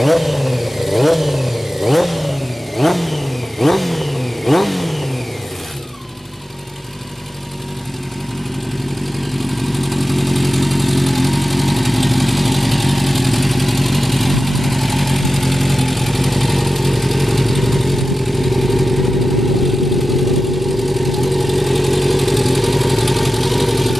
Mm-hmm.